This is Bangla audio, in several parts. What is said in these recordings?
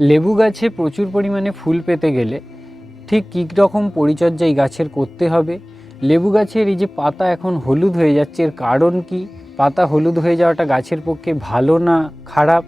লেবু গাছে প্রচুর পরিমাণে ফুল পেতে গেলে ঠিক কী রকম পরিচর্যা এই গাছের করতে হবে? লেবু গাছের এই যে পাতা এখন হলুদ হয়ে যাচ্ছে, এর কারণ কি? পাতা হলুদ হয়ে যাওয়াটা গাছের পক্ষে ভালো না খারাপ?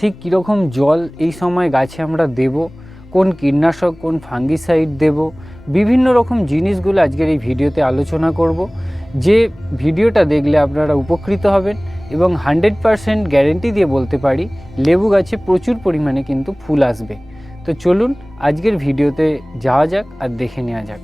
ঠিক কীরকম জল এই সময় গাছে আমরা দেব? কোন কীটনাশক, কোন ফাঙ্গিসাইড দেব? বিভিন্ন রকম জিনিসগুলো আজকের এই ভিডিওতে আলোচনা করব। যে ভিডিওটা দেখলে আপনারা উপকৃত হবেন। এবং হান্ড্রেড পারসেন্ট গ্যারেন্টি দিয়ে বলতে পারি, লেবু গাছে প্রচুর পরিমাণে কিন্তু ফুল আসবে। তো চলুন আজকের ভিডিওতে যাওয়া যাক আর দেখে নেওয়া যাক।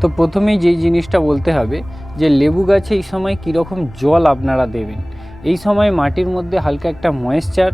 তো প্রথমেই যেই জিনিসটা বলতে হবে যে লেবু গাছে এই সময় কীরকম জল আপনারা দেবেন। এই সময় মাটির মধ্যে হালকা একটা ময়েশ্চার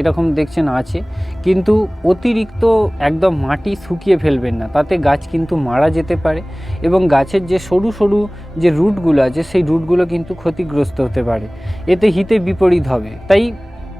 এরকম দেখছেন আছে, কিন্তু অতিরিক্ত একদম মাটি শুকিয়ে ফেলবেন না, তাতে গাছ কিন্তু মারা যেতে পারে এবং গাছের যে সরু সরু যে রুটগুলো আছে, সেই রুটগুলো কিন্তু ক্ষতিগ্রস্ত হতে পারে, এতে হিতে বিপরীত হবে। তাই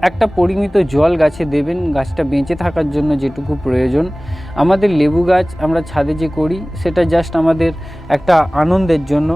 একটা পরিমিত জল গাছে দেবেন, গাছটা বেঁচে থাকার জন্য যেটুকু প্রয়োজন। আমাদের লেবু গাছ আমরা ছাদে যে করি, সেটা জাস্ট আমাদের একটা আনন্দের জন্য,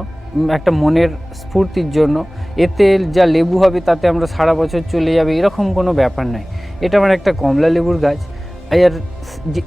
একটা মনের স্ফূর্তির জন্য, এতে যা লেবু হবে তাতে আমরা সারা বছর চলে যাবে, এরকম কোনো ব্যাপার নয়। এটা আমার একটা কমলা লেবুর গাছ। আর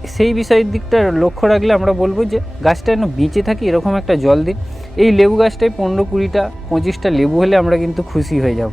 সেই বিষয়ের দিকটা লক্ষ্য রাখলে আমরা বলব যে, গাছটা যেন বেঁচে থাকে, এরকম একটা জল দিন। এই লেবু গাছটায় পনেরো কুড়িটা, পঁচিশটা লেবু হলে আমরা কিন্তু খুশি হয়ে যাব।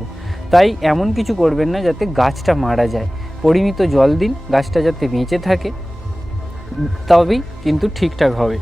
তাই এমন কিছু করবেন না যাতে গাছটা মারা যায়। পরিমিত জল দিন, গাছটা যাতে বেঁচে থাকে। তবেই কিন্তু ঠিকঠাক হবে।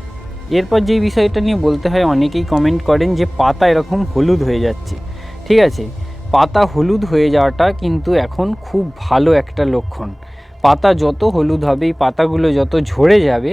এরপর যে বিষয়টা নিয়ে বলতে হয়, অনেকেই কমেন্ট করেন যে, পাতা এরকম হলুদ হয়ে যাচ্ছে। ঠিক আছে? পাতা হলুদ হয়ে যাওয়াটা কিন্তু এখন খুব ভালো একটা লক্ষণ। পাতা যত হলুদ হবে এই পাতাগুলো যত ঝরে যাবে,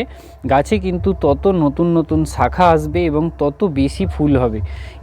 গাছে কিন্তু তত নতুন নতুন শাখা আসবে এবং তত বেশি ফুল হবে।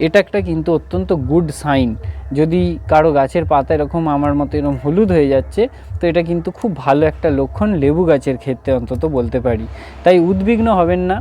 এটা একটা কিন্তু অত্যন্ত গুড সাইন যদি কারও গাছের পাতা এরকম আমার মতো এরকম হলুদ হয়ে যাচ্ছে, তো এটা কিন্তু খুব ভালো একটা লক্ষণ লেবু গাছের ক্ষেত্রে অন্তত বলতে পারি। তাই উদ্বিগ্ন হবেন না।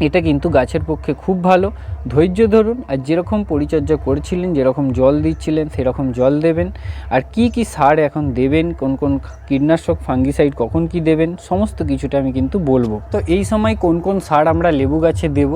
এটা কিন্তু গাছের পক্ষে খুব ভালো। ধৈর্য ধরুন, আর যেরকম পরিচর্যা করছিলেন, যেরকম জল দিচ্ছিলেন, সেরকম জল দেবেন। আর কি কি সার এখন দেবেন, কোন কোন কীটনাশক, ফাঙ্গিসাইড কখন কি দেবেন, সমস্ত কিছুটা আমি কিন্তু বলব। তো এই সময় কোন কোন সার আমরা লেবু গাছে দেব?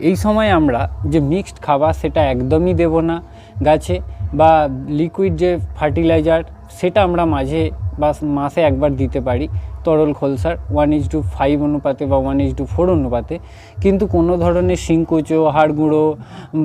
এই সময় আমরা যে মিক্সড খাবার সেটা একদমই দেব না গাছে, বা লিকুইড যে ফার্টিলাইজার সেটা আমরা মাঝে বা মাসে একবার দিতে পারি। তরল খোলসার ওয়ান ইজ টু ফাইভ অনুপাতে বা ওয়ান ইজ টু ফোর অনুপাতে। কিন্তু কোনো ধরনের শিংকুচো হাড় গুঁড়ো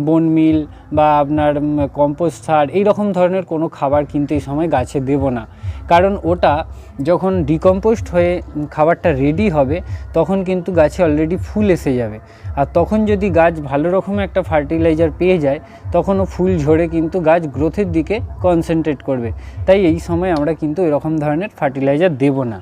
বনমিল বা আপনার কম্পোস্ট সার এই রকম ধরনের কোনো খাবার কিন্তু এই সময় গাছে দেব না। কারণ ওটা যখন ডিকম্পোস্ট হয়ে খাবারটা রেডি হবে, তখন কিন্তু গাছে অলরেডি ফুল এসে যাবে। আর তখন যদি গাছ ভালো রকমের একটা ফার্টিলাইজার পেয়ে যায়, তখনও ফুল ঝরে কিন্তু গাছ গ্রোথের দিকে কনসেন্ট্রেট করবে। তাই এই সময় আমরা কিন্তু এরকম ধরনের ফার্টিলাইজার দেব না।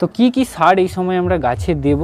তো কি কি সার এই সময় আমরা গাছে দেব,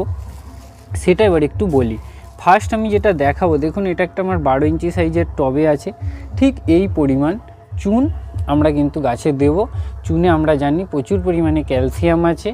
সেটা এবার একটু বলি। ফার্স্ট আমি যেটা দেখাবো, দেখুন এটা একটা আমার বারো ইঞ্চি সাইজের টবে আছে। ঠিক এই পরিমাণ চুন আমরা কিন্তু গাছে দেব। চুনে আমরা জানি প্রচুর পরিমাণে ক্যালসিয়াম আছে।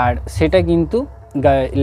আর সেটা কিন্তু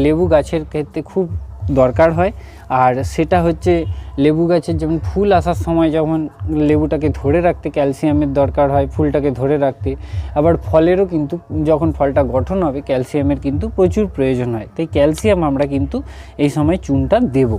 লেবু গাছের ক্ষেত্রে খুব দরকার হয়। আর সেটা হচ্ছে লেবু গাছের যেমন ফুল আসার সময় যখন লেবুটাকে ধরে রাখতে ক্যালসিয়ামের দরকার হয়, ফুলটাকে ধরে রাখতে। আবার ফলেরও কিন্তু যখন ফলটা গঠন হবে, ক্যালসিয়ামের কিন্তু প্রচুর প্রয়োজন হয়। তাই ক্যালসিয়াম আমরা কিন্তু এই সময় চুনটা দেব।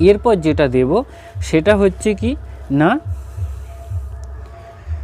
এরপর যেটা দেব, সেটা হচ্ছে কি, না,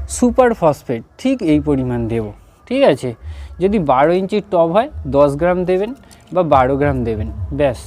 সুপার ফসফেট, ঠিক এই পরিমাণ দেব। ঠিক আছে? যদি বারো ইঞ্চির টব হয়, দশ গ্রাম দেবেন বা বারো গ্রাম দেবেন, ব্যাস।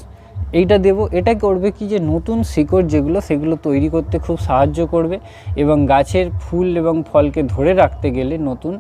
এইটা দেব, এটা করবে কি যে নতুন শিকড় যেগুলো, সেগুলো তৈরি করতে খুব সাহায্য করবে এবং গাছের ফুল এবং ফলকে ধরে রাখতে গেলে নতুন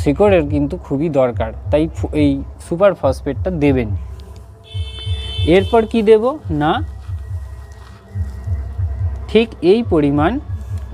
শিকড়ের কিন্তু খুবই দরকার। তাই এই সুপার ফসফেটটা দেবেন। এরপর কি দেব? না, ঠিক এই পরিমাণ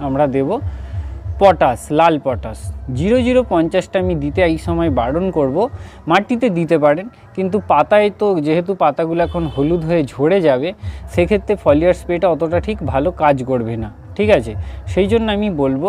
আমরা দেব পটাশ, লাল পটাশ। জিরো জিরো পঞ্চাশটা আমি দিতে এই সময় বারণ করব। মাটিতে দিতে পারেন, কিন্তু পাতায় তো যেহেতু পাতাগুলো এখন হলুদ হয়ে ঝরে যাবে, সেক্ষেত্রে ফলিয়ার স্প্রেটা অতটা ঠিক ভালো কাজ করবে না। ঠিক আছে? সেই জন্য আমি বলব,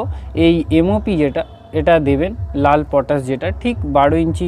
এই এমওপি যেটা, এটা দেবেন, লাল পটাশ যেটা, ঠিক বারো ইঞ্চি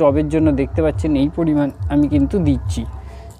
টবের জন্য দেখতে পাচ্ছেন, এই পরিমাণ আমি কিন্তু দিচ্ছি।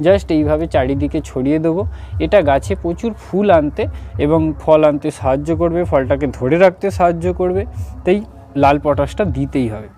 জাস্ট এইভাবে চারিদিকে ছড়িয়ে দেবো। এটা গাছে প্রচুর ফুল আনতে এবং ফল আনতে সাহায্য করবে, ফলটাকে ধরে রাখতে সাহায্য করবে, তাই লাল পটাশটা দিতেই হবে।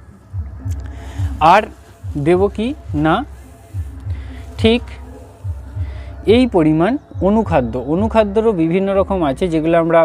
আর দেব কি? না, ঠিক এই পরিমাণ অনুখাদ্য। অনুখাদ্যরও বিভিন্ন রকম আছে যেগুলো আমরা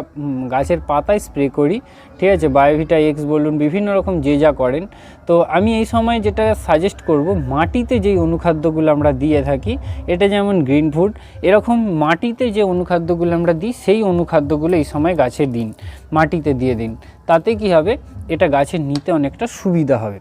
গাছের পাতায় স্প্রে করি, ঠিক আছে? বায়োভিটা এক্স বলুন, বিভিন্ন রকম যে যা করেন। তো আমি এই সময় যেটা সাজেস্ট করব, মাটিতে যেই অনুখাদ্যগুলো আমরা দিয়ে থাকি, এটা যেমন গ্রিন ফুড এরকম মাটিতে যে অনুখাদ্যগুলো আমরা দিই, সেই অনুখাদ্যগুলো এই সময় গাছে দিন, মাটিতে দিয়ে দিন। তাতে কি হবে? এটা গাছের নিতে অনেকটা সুবিধা হবে।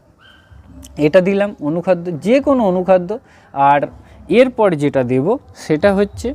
এটা দিলাম, অনুখাদ্য, যে কোনো অনুখাদ্য, আর এরপর যেটা দেব, সেটা হচ্ছে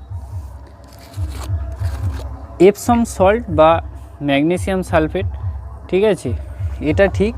এপসম সল্ট বা ম্যাগনেসিয়াম সালফেট, ঠিক আছে? এটা ঠিক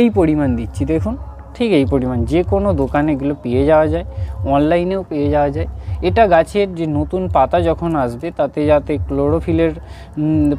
এই পরিমাণ দিচ্ছি, দেখুন, ঠিক এই পরিমাণ। যে কোনো দোকানে এগুলো পেয়ে যাওয়া যায়, অনলাইনেও পেয়ে যাওয়া যায়। এটা গাছের যে নতুন পাতা যখন আসবে, তাতে যাতে ক্লোরোফিলের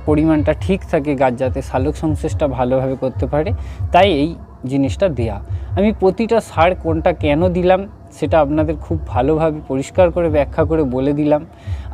পরিমাণটা ঠিক থাকে, গাছ যাতে সালোক সংশ্লেষটা ভালোভাবে করতে পারে, তাই এই জিনিসটা দেয়া। আমি প্রতিটা সার কোনটা কেন দিলাম, সেটা আপনাদের খুব ভালোভাবে পরিষ্কার করে ব্যাখ্যা করে বলে দিলাম।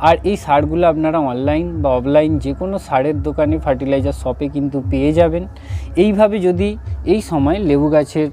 আর এই সারগুলো আপনারা অনলাইন বা অফলাইন যে কোনো সারের দোকানে, ফার্টিলাইজার শপে কিন্তু পেয়ে যাবেন। এইভাবে যদি এই সময় লেবু গাছের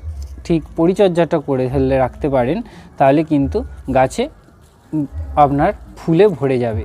ঠিক পরিচর্যাটা করে ফেললে রাখতে পারেন, তাহলে কিন্তু গাছে আপনার ফুলে ভরে যাবে।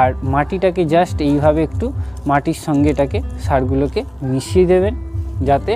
আর মাটিটাকে জাস্ট এইভাবে একটু মাটির সঙ্গে এটাকে সারগুলোকে মিশিয়ে দেবেন, যাতে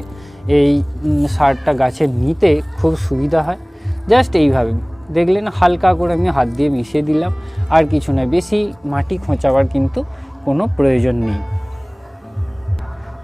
এই সারটা গাছের নিতে খুব সুবিধা হয়। জাস্ট এইভাবে। দেখলেন হালকা করে আমি হাত দিয়ে মিশিয়ে দিলাম। আর কিছু না, বেশি মাটি খোঁচাবার কিন্তু কোনো প্রয়োজন নেই।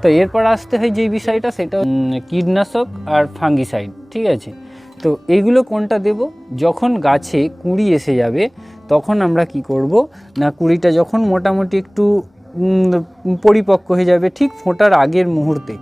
তো এরপর আসতে হয় যে বিষয়টা, সেটা কীটনাশক আর ফাঙ্গিসাইড, ঠিক আছে? তো এইগুলো কোনটা দেব? যখন গাছে কুঁড়ি এসে যাবে, তখন আমরা কি করব? না, কুঁড়িটা যখন মোটামুটি একটু পরিপক্ক হয়ে যাবে ঠিক ফোটার আগের মুহূর্তে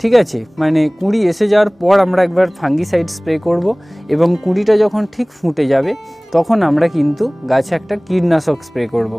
ঠিক আছে মানে কুঁড়ি এসে যাওয়ার পর আমরা একবার ফাঙ্গিসাইড স্প্রে করব এবং কুঁড়িটা যখন ঠিক ফুটে যাবে, তখন আমরা কিন্তু গাছে একটা কীটনাশক স্প্রে করব।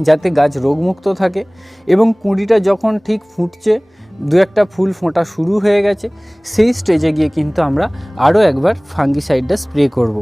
যাতে গাছ রোগমুক্ত থাকে এবং কুঁড়িটা যখন ঠিক ফুটছে দু একটা ফুল ফোঁটা শুরু হয়ে গেছে সেই স্টেজে গিয়ে কিন্তু আমরা আরও একবার ফাঙ্গিসাইডটা স্প্রে করব।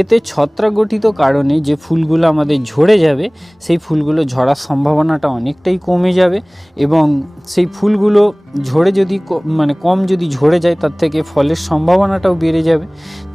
এতে ছত্রাকগঠিত কারণে যে ফুলগুলো আমাদের ঝরে যাবে, সেই ফুলগুলো ঝরার সম্ভাবনাটা অনেকটাই কমে যাবে এবং সেই ফুলগুলো ঝরে যদি মানে কম যদি ঝরে যায়, তার থেকে ফলের সম্ভাবনাটাও বেড়ে যাবে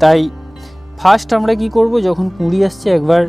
তাই ফার্স্ট আমরা কি করব, যখন কুঁড়ি আসছে, একবার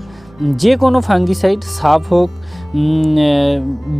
যে কোনো ফাঙ্গিসাইড সাপ হোক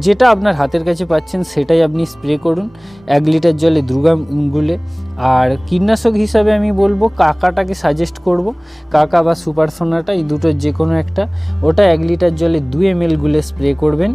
যেটা আপনার হাতের কাছে পাচ্ছেন সেটাই আপনি স্প্রে করুন। এক লিটার জলে দুর্গা গুলে। আর কীটনাশক হিসাবে আমি বলব, কাকাটাকে সাজেস্ট করব। কাকা বা সুপার সোনাটা, এই দুটোর যে কোনো একটা, ওটা এক লিটার জলে দু এম গুলে স্প্রে করবেন।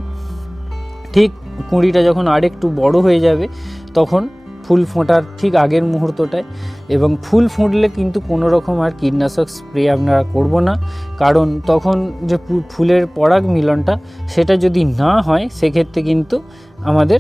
ঠিক কুঁড়িটা যখন আরেকটু বড় হয়ে যাবে, তখন ফুল ফোটার ঠিক আগের মুহূর্তটায় এবং ফুল ফুটলে কিন্তু কোনো রকম আর কীটনাশক স্প্রে আপনারা করব না। কারণ তখন যে ফুলের পরাগ মিলনটা সেটা যদি না হয়, সেক্ষেত্রে কিন্তু আমাদের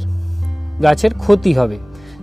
গাছের ক্ষতি হবে।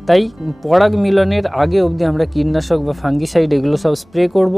তাই পরাগ মিলনের আগে অবধি আমরা কীটনাশক বা ফাঙ্গিসাইড এগুলো সব স্প্রে করব।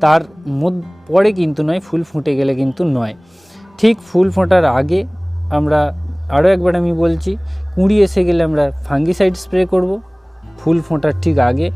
তার মধ্য, পরে কিন্তু নয়, ফুল ফুটে গেলে কিন্তু নয়। ঠিক ফুল ফোটার আগে আমরা আরও একবার আমি বলছি, কুঁড়ি এসে গেলে আমরা ফাঙ্গিসাইড স্প্রে করব। ফুল ফোঁটার ঠিক আগে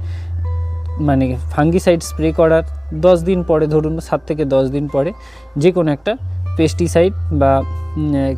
মানে ফাঙ্গিসাইড স্প্রে করার দশ দিন পরে ধরুন, সাত থেকে দশ দিন পরে যে কোনো একটা পেস্টিসাইড বা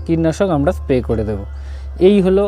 কীটনাশক আমরা স্প্রে করে দেব। এই হলো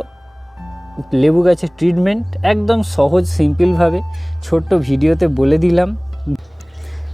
লেবু গাছের ট্রিটমেন্ট একদম সহজ সিম্পলভাবে ছোট্ট ভিডিওতে বলে দিলাম।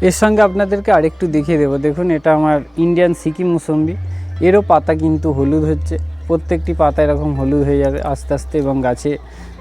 এর সঙ্গে আপনাদেরকে আরেকটু দেখিয়ে দেবো। দেখুন, এটা আমার ইন্ডিয়ান সিকিম মুসম্বি। এরও পাতা কিন্তু হলুদ হচ্ছে। প্রত্যেকটি পাতা এরকম হলুদ হয়ে যাবে আস্তে আস্তে এবং গাছে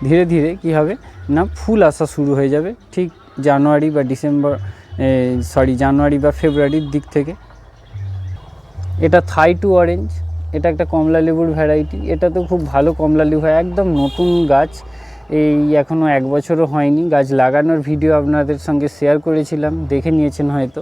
ধীরে ধীরে কি হবে না ফুল আসা শুরু হয়ে যাবে ঠিক জানুয়ারি বা ডিসেম্বর সরি জানুয়ারি বা ফেব্রুয়ারির দিক থেকে। এটা থাই টু অরেঞ্জ, এটা একটা কমলা লেবুর ভ্যারাইটি, এটা তো খুব ভালো কমলা লেবু হয়, একদম নতুন গাছ। এই এখনও এক বছরও হয়নি, গাছ লাগানোর ভিডিও আপনাদের সঙ্গে শেয়ার করেছিলাম, দেখে নিয়েছেন হয়তো।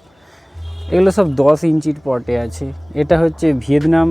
এগুলো সব দশ ইঞ্চির পটে আছে। এটা হচ্ছে ভিয়েতনাম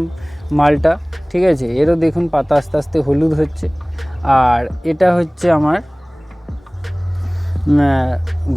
মালটা, ঠিক আছে? এরও দেখুন পাতা আস্তে আস্তে হলুদ হচ্ছে। আর এটা হচ্ছে আমার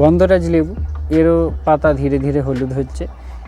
গন্ধরাজ লেবু। এরও পাতা ধীরে ধীরে হলুদ হচ্ছে।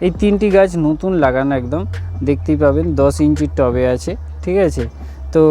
এই তিনটি গাছ নতুন লাগানো একদম, দেখতেই পাবেন, দশ ইঞ্চির টবে আছে, ঠিক আছে? তো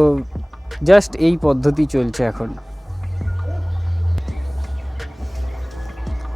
জাস্ট এই পদ্ধতি চলছে এখন।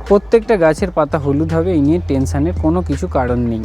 প্রত্যেকটা গাছের পাতা হলুদ হবে, এই নিয়ে টেনশানের কোনো কিছু কারণ নেই।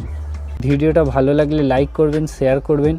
ভিডিওটা ভালো লাগলে লাইক করবেন শেয়ার করবেন,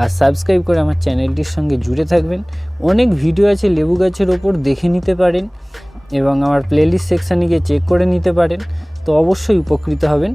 আর সাবস্ক্রাইব করে আমার চ্যানেলটির সঙ্গে জুড়ে থাকবেন। অনেক ভিডিও আছে লেবু গাছের ওপর, দেখে নিতে পারেন এবং আমার প্লেলিস্ট সেকশানে গিয়ে চেক করে নিতে পারেন। তো অবশ্যই উপকৃত হবেন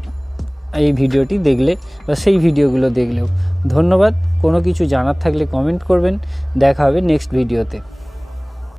এই ভিডিওটি দেখলে বা সেই ভিডিওগুলো দেখলেও। ধন্যবাদ, কোনো কিছু জানার থাকলে কমেন্ট করবেন। দেখা হবে নেক্সট ভিডিওতে